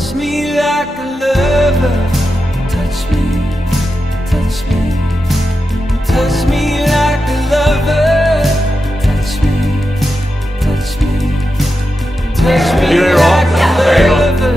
Touch me like a lover. Touch me, touch me, touch me like a lover. Touch me, touch me, touch me You hear it like a Yeah. There you go. lover.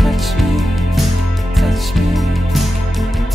Touch me, touch me,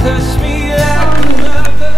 touch me like a lover.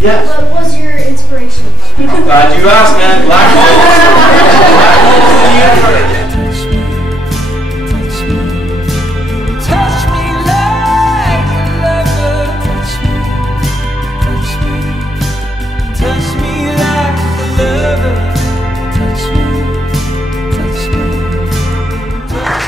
Yes. What was your inspiration? Glad uh, you asked, man. Black Hole.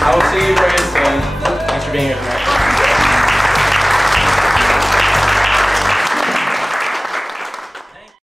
I will see you Brandon. Thanks for being here tonight.